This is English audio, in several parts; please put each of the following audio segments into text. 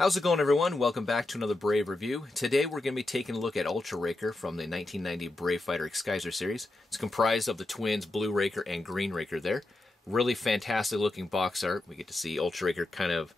How's it going everyone? Welcome back to another Brave review. Today we're going to be taking a look at Ultra Raker from the 1990 Brave Fighter Exkaiser series. It's comprised of the twins Blue Raker and Green Raker there. Really fantastic looking box art. We get to see Ultra Raker kind of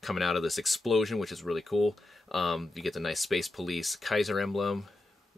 coming out of this explosion, which is really cool. Um, you get the nice Space Police Kaiser emblem,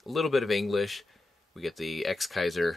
a little bit of English. We get the Exkaiser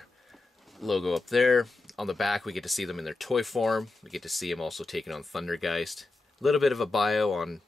logo up there. On the back we get to see them in their toy form. We get to see them also taking on Thundergeist little bit of a bio on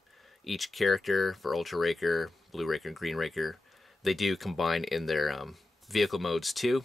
each character for Ultra Raker, Blue Raker, and Green Raker. They do combine in their um, vehicle modes too.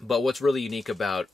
But what's really unique about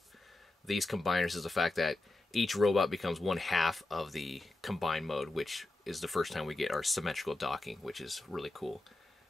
these combiners is the fact that each robot becomes one half of the combined mode, which is the first time we get our symmetrical docking, which is really cool.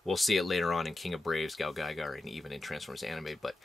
We'll see it later on in King of Braves, GaoGaiGar, and even in Transformers Anime. But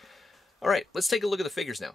all right, let's take a look at the figures now.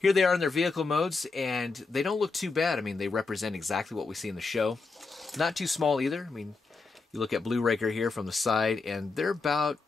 Here they are in their vehicle modes, and they don't look too bad. I mean, they represent exactly what we see in the show. Not too small either. I mean, you look at Blue Raker here from the side, and they're about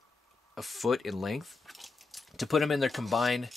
a foot in length. To put them in their combined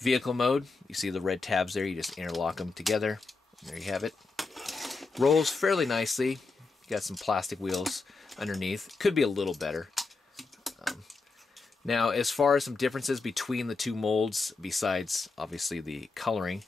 vehicle mode, you see the red tabs there. You just interlock them together. There you have it. Rolls fairly nicely. Got some plastic wheels underneath. Could be a little better. Now, as far as some differences between the two molds, besides obviously the coloring,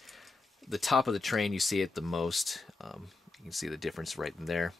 the top of the train you see it the most. Um, you can see the difference right in there.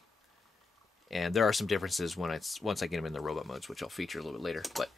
And there are some differences when I once I get them in the robot modes, which I'll feature a little bit later. But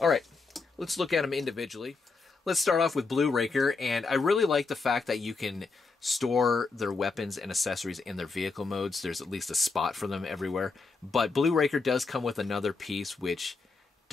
all right, let's look at them individually. Let's start off with Blue Raker, and I really like the fact that you can store their weapons and accessories in their vehicle modes. There's at least a spot for them everywhere. But Blue Raker does come with another piece which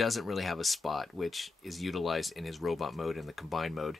doesn't really have a spot, which is utilized in his robot mode and the combined mode.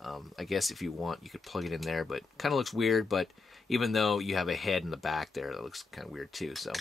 Um, I guess if you want, you could plug it in there, but kind of looks weird. But even though you have a head in the back there, that looks kind of weird too. So,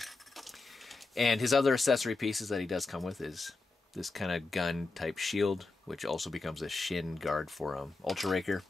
and his other accessory pieces that he does come with is this kind of gun type shield, which also becomes a shin guard for um, Ultra Raker.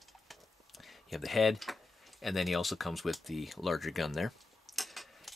You have the head, and then he also comes with the larger gun there.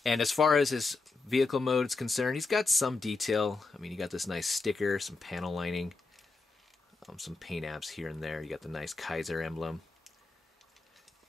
And as far as his vehicle mode is concerned, he's got some detail. I mean, you got this nice sticker, some panel lining, um, some paint apps here and there. You got the nice Kaiser emblem.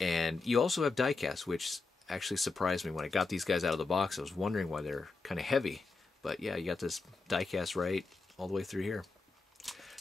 And you also have diecast, which actually surprised me when I got these guys out of the box. I was wondering why they're kind of heavy. But yeah, you got this diecast right all the way through here.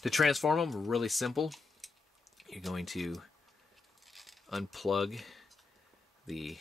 To transform them, really simple. You're going to unplug the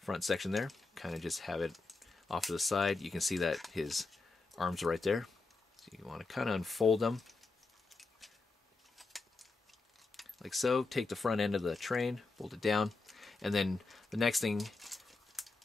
front section there, kind of just have it off to the side. You can see that his arms are right there. So you want to kind of unfold them like so. Take the front end of the train, fold it down, and then the next thing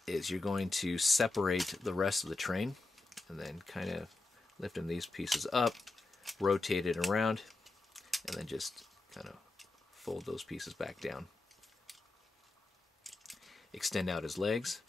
is you're going to separate the rest of the train and then kind of lifting these pieces up, rotate it around, and then just kind of fold those pieces back down. Extend out his legs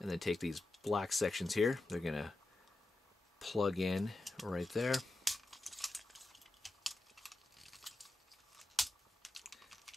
and then take these black sections here. They're going to plug in right there.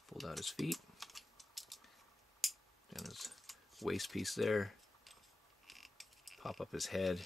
Fold out his feet. And his waist piece there. Pop up his head.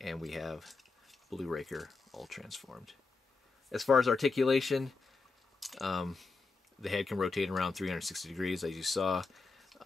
And we have Blue Raker all transformed. As far as articulation, um, the head can rotate around 360 degrees as you saw.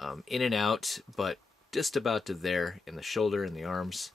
Um, in and out, but just about to there in the shoulder and the arms.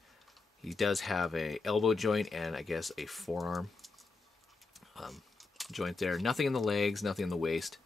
He does have a elbow joint and I guess a forearm um, joint there. Nothing in the legs, nothing in the waist.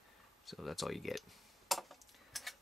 So that's all you get.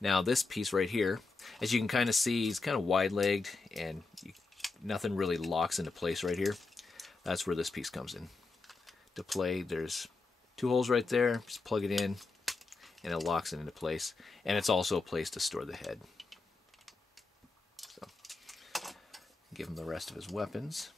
Now this piece right here, as you can kind of see, he's kind of wide-legged and you, nothing really locks into place right here. That's where this piece comes in to play. There's two holes right there. Just plug it in and it locks it into place. And it's also a place to store the head. Give him the rest of his weapons.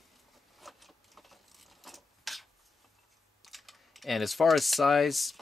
And as far as size,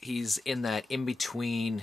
he's in that in-between,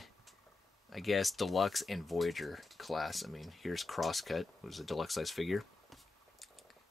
I guess, Deluxe and Voyager class. I mean, here's Crosscut, who's a deluxe size figure.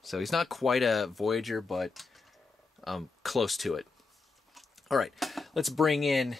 So he's not quite a Voyager, but um, close to it. All right, let's bring in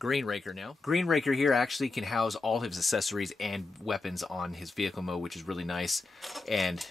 Green Raker now. Green Raker here actually can house all his accessories and weapons on his vehicle mode, which is really nice. And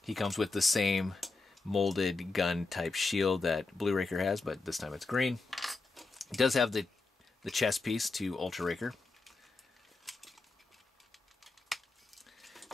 he comes with the same molded gun type shield that Blue Raker has, but this time it's green. He does have the the chest piece to Ultra Raker,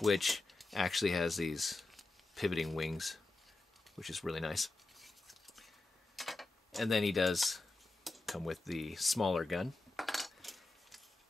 which actually has these pivoting wings, which is really nice. And then he does come with the smaller gun.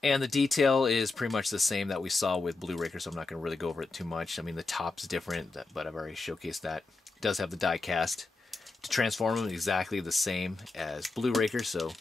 And the detail is pretty much the same that we saw with Blue Raker, so I'm not going to really go over it too much. I mean, the top's different, but I've already showcased that. It does have the die cast to transform them exactly the same as Blue Raker, so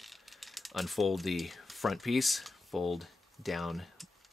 unfold the front piece, fold down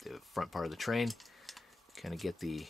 the front part of the train, kind of get the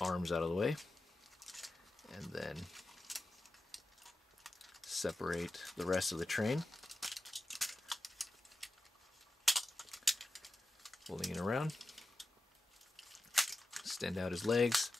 arms out of the way, and then separate the rest of the train. Folding it around. Extend out his legs.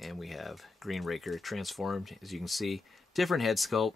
And we have Green Raker transformed, as you can see. Different head sculpt.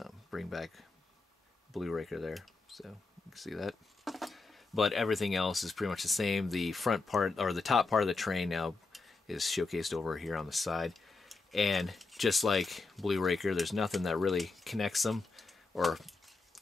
Um, bring back Blue Raker there, so you can see that but everything else is pretty much the same. The front part or the top part of the train now is showcased over here on the side. And just like Blue Raker, there's nothing that really connects them or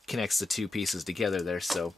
connects the two pieces together there. So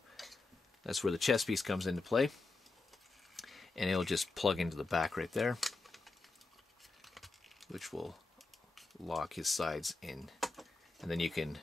that's where the chest piece comes into play. And it'll just plug into the back right there, which will lock his sides in. And then you can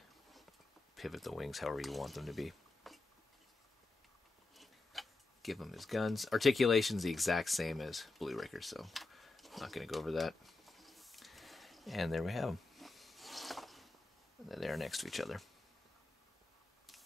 pivot the wings however you want them to be give him his guns. Articulation's the exact same as Blue Raker, so I'm not going to go over that. And there we have them. They're next to each other.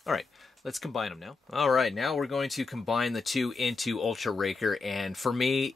All right, let's combine them now. All right, now we're going to combine the two into Ultra Raker, and for me,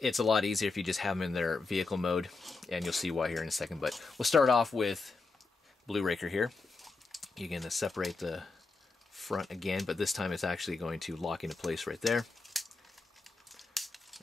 it's a lot easier if you just have them in their vehicle mode, and you'll see why here in a second. But we'll start off with Blue Raker here. You're going to separate the front again, but this time it's actually going to lock into place right there.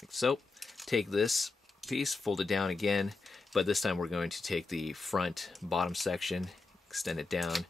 Like so. Take this piece, fold it down again, but this time we're going to take the front bottom section, extend it down,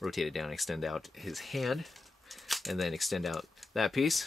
rotate it down, extend out his hand, and then extend out that piece,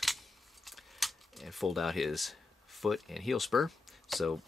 and fold out his foot and heel spur. So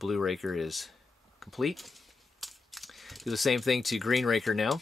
Blue Raker is complete. Do the same thing to Green Raker now.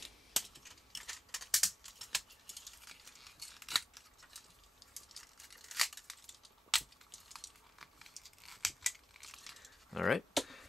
All right,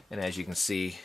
and as you can see,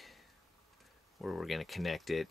where we're going to connect it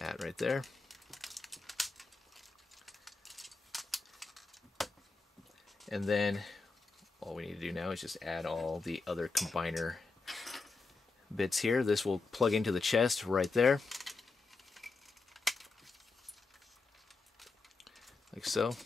at right there. And then all we need to do now is just add all the other combiner bits here. This will plug into the chest right there. Like so.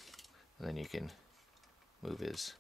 And then you can move his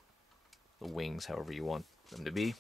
the wings however you want them to be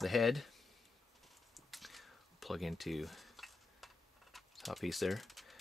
the head. Plug into top piece there.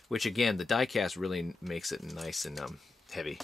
Which again, the die cast really makes it nice and um, heavy.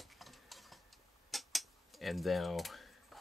And now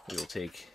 we will take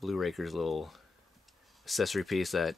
Blue Raker's little accessory piece that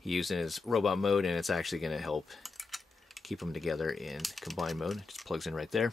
he used in his robot mode and it's actually going to help keep them together in combined mode. It just plugs in right there.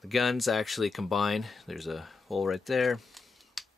The guns actually combine. There's a hole right there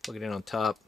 plug it in on top.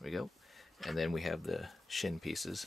There we go. And then we have the shin pieces.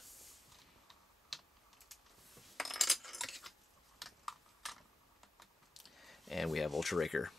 And we have Ultra Raker.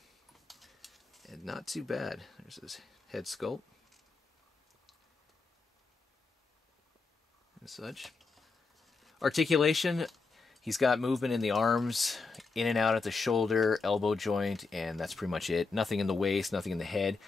And not too bad. There's his head sculpt. And such. Articulation, he's got movement in the arms, in and out at the shoulder, elbow joint, and that's pretty much it. Nothing in the waist, nothing in the head.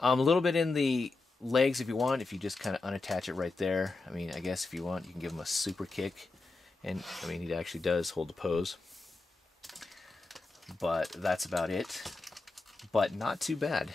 Um, a little bit in the legs if you want, if you just kind of unattach it right there. I mean, I guess if you want, you can give him a super kick. And, I mean, he actually does hold the pose. But that's about it. But not too bad.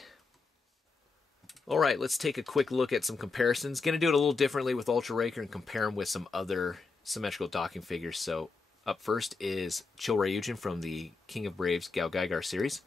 Alright, let's take a quick look at some comparisons. Going to do it a little differently with Ultra Raker and compare them with some other symmetrical docking figures. So up first is Choryujin from the King of Braves GaoGaiGar series.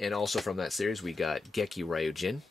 And also from that series, we got Gekiryujin.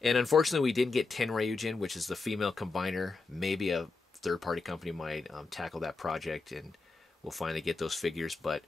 And unfortunately, we didn't get Tenryujin, which is the female combiner. Maybe a third party company might um, tackle that project and we'll finally get those figures. But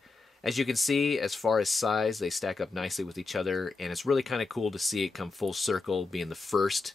as you can see, as far as size, they stack up nicely with each other. And it's really kind of cool to see it come full circle, being the first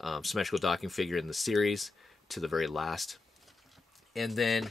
um, symmetrical docking figure in the series to the very last. And then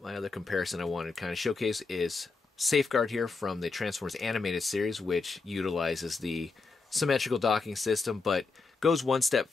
my other comparison I wanted to kind of showcase is Safeguard here from the Transformers animated series, which utilizes the symmetrical docking system, but goes one step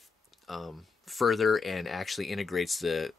um, further and actually integrates the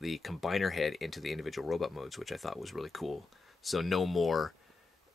the combiner head into the individual robot modes, which I thought was really cool. So no more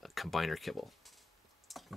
uh, combiner kibble.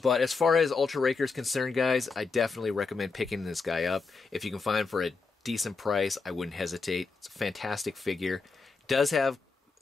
But as far as Ultra Raker is concerned, guys, I definitely recommend picking this guy up. If you can find for a decent price, I wouldn't hesitate. It's a fantastic figure. Does have,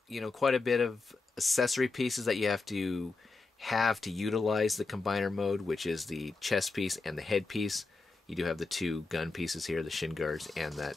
you know, quite a bit of accessory pieces that you have to have to utilize the combiner mode, which is the chest piece and the head piece. You do have the two gun pieces here, the shin guards and that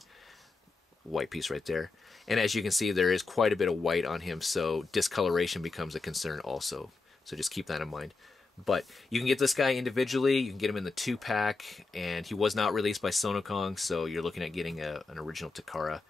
white piece right there. And as you can see, there is quite a bit of white on him, so discoloration becomes a concern also. So just keep that in mind. But you can get this guy individually. You can get him in the two pack, and he was not released by Sonokong, so you're looking at getting a, an original Takara.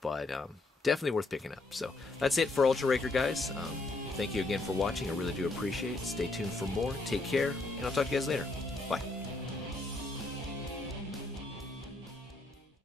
But um, definitely worth picking up. So that's it for Ultra Raker, guys. Um, thank you again for watching. I really do appreciate it. Stay tuned for more. Take care, and I'll talk to you guys later. Bye.